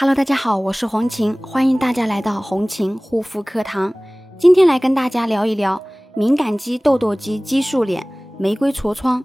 Hello，大家好，我是红琴，欢迎大家来到红琴护肤课堂。今天来跟大家聊一聊敏感肌、痘痘肌、激素脸、玫瑰痤疮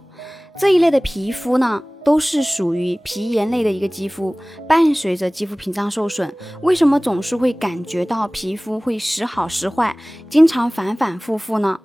这一类的皮肤呢，都是属于皮炎类的一个肌肤，伴随着肌肤屏障受损。为什么总是会感觉到皮肤会时好时坏，经常反反复复呢？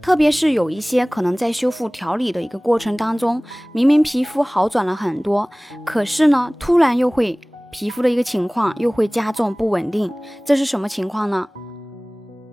特别是有一些可能在修复调理的一个过程当中，明明皮肤好转了很多，可是呢，突然又会。皮肤的一个情况又会加重不稳定，这是什么情况呢？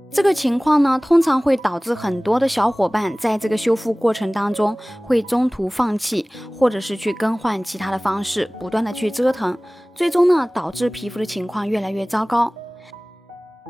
这个情况呢，通常会导致很多的小伙伴在这个修复过程当中会中途放弃，或者是去更换其他的方式，不断的去折腾，最终呢，导致皮肤的情况越来越糟糕。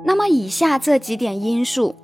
那么以下这几点因素。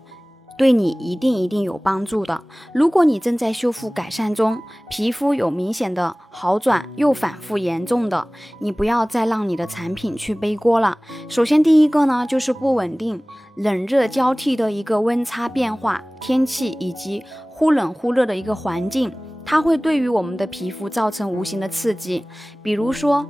对你一定一定有帮助的。如果你正在修复改善中，皮肤有明显的好转又反复严重的，你不要再让你的产品去背锅了。首先第一个呢，就是不稳定、冷热交替的一个温差变化，天气以及忽冷忽热的一个环境，它会对于我们的皮肤造成无形的刺激，比如说。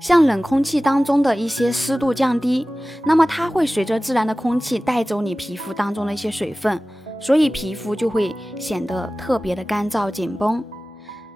像冷空气当中的一些湿度降低，那么它会随着自然的空气带走你皮肤当中的一些水分，所以皮肤就会显得特别的干燥紧绷。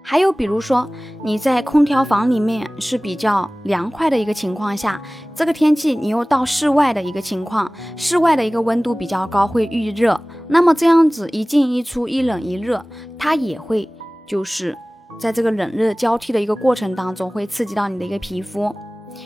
还有比如说你在空调房里面是比较凉快的一个情况下，这个天气你又到室外的一个情况，室外的一个温度比较高会遇热，那么这样子一进一出一冷一热，它也会就是。在这个冷热交替的一个过程当中，会刺激到你的一个皮肤，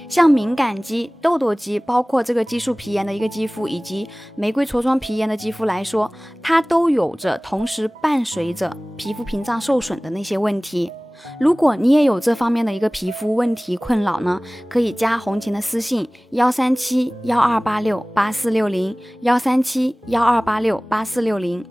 像敏感肌、痘痘肌，包括这个激素皮炎的一个肌肤，以及玫瑰痤疮皮炎的肌肤来说，它都有着同时伴随着皮肤屏障受损的那些问题。如果你也有这方面的一个皮肤问题困扰呢，可以加红琴的私信幺三七幺二八六八四六零幺三七幺二八六八四六零。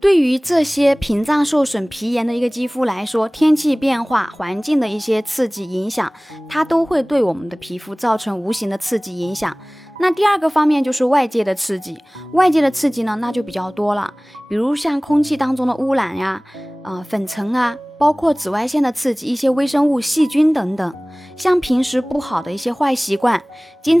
对于这些屏障受损、皮炎的一个肌肤来说，天气变化、环境的一些刺激影响，它都会对我们的皮肤造成无形的刺激影响。那第二个方面就是外界的刺激，外界的刺激呢，那就比较多了，比如像空气当中的污染呀，啊粉尘啊。包括紫外线的刺激，一些微生物、细菌等等，像平时不好的一些坏习惯，经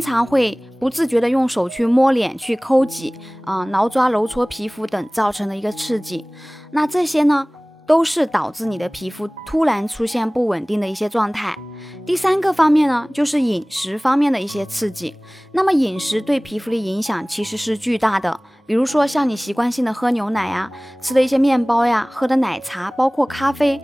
常会不自觉的用手去摸脸、去抠挤啊、挠抓、揉搓皮肤等造成的一个刺激，那这些呢，都是导致你的皮肤突然出现不稳定的一些状态。第三个方面呢，就是饮食方面的一些刺激。那么饮食对皮肤的影响其实是巨大的。比如说像你习惯性的喝牛奶呀，吃的一些面包呀，喝的奶茶，包括咖啡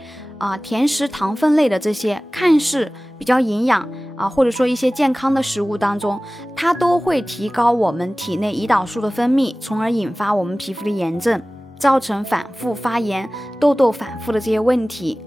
啊，甜食、糖分类的这些看似比较营养啊，或者说一些健康的食物当中，它都会提高我们体内胰岛素的分泌，从而引发我们皮肤的炎症，造成反复发炎、痘痘反复的这些问题。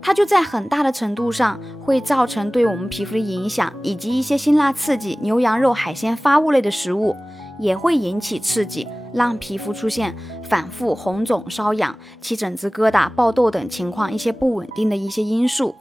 它就在很大的程度上会造成对我们皮肤的影响，以及一些辛辣刺激、牛羊肉、海鲜、发物类的食物也会引起刺激，让皮肤出现反复红肿、瘙痒、起疹子、疙瘩、爆痘等情况，一些不稳定的一些因素。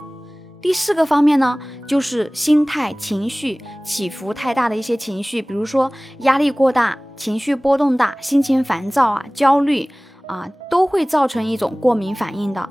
第四个方面呢，就是心态、情绪起伏太大的一些情绪，比如说压力过大、情绪波动大、心情烦躁啊、焦虑啊，都会造成一种过敏反应的。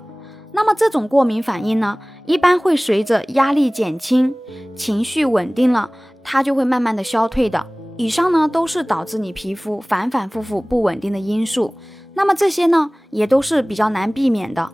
那么这种过敏反应呢，一般会随着压力减轻、情绪稳定了，它就会慢慢的消退的。以上呢都是导致你皮肤反反复复不稳定的因素。那么这些呢也都是比较难避免的，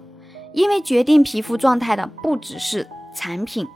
因为决定皮肤状态的不只是产品，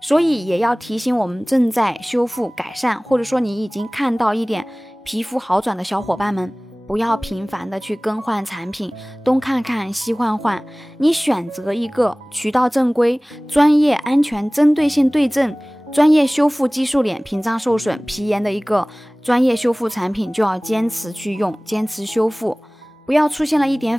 所以也要提醒我们正在修复改善，或者说你已经看到一点皮肤好转的小伙伴们。不要频繁的去更换产品，东看看西换换。你选择一个渠道正规、专业、安全、针对性对症、专业修复激素脸屏障受损、皮炎的一个专业修复产品，就要坚持去用，坚持修复。不要出现了一点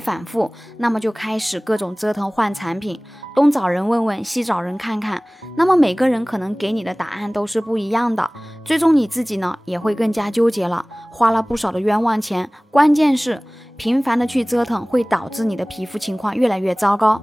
反复，那么就开始各种折腾换产品，东找人问问，西找人看看，那么每个人可能给你的答案都是不一样的，最终你自己呢也会更加纠结了，花了不少的冤枉钱。关键是频繁的去折腾会导致你的皮肤情况越来越糟糕。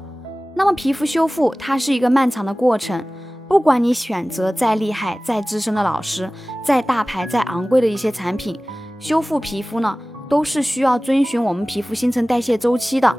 那么皮肤修复它是一个漫长的过程，不管你选择再厉害、再资深的老师、再大牌、再昂贵的一些产品，修复皮肤呢？都是需要遵循我们皮肤新陈代谢周期的，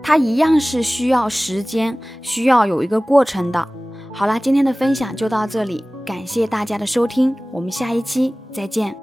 它一样是需要时间，需要有一个过程的。好啦，今天的分享就到这里。感谢大家的收听，我们下一期再见。